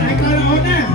I got it on now.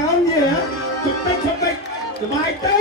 សบายទេ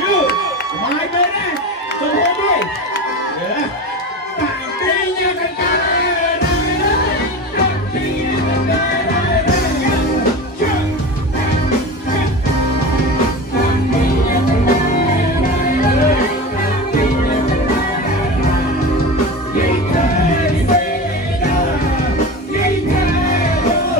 យូសบายទេណាចូលហូបទេតាទេញ៉ាកណ្ដា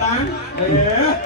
Yeah.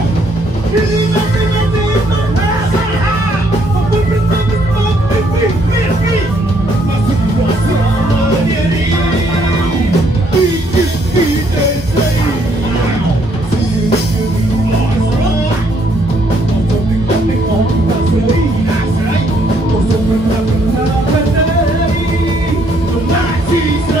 Jesus.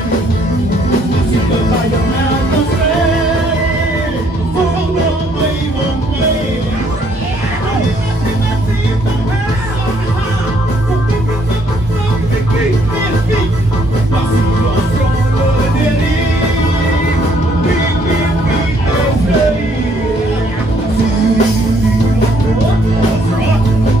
Oh.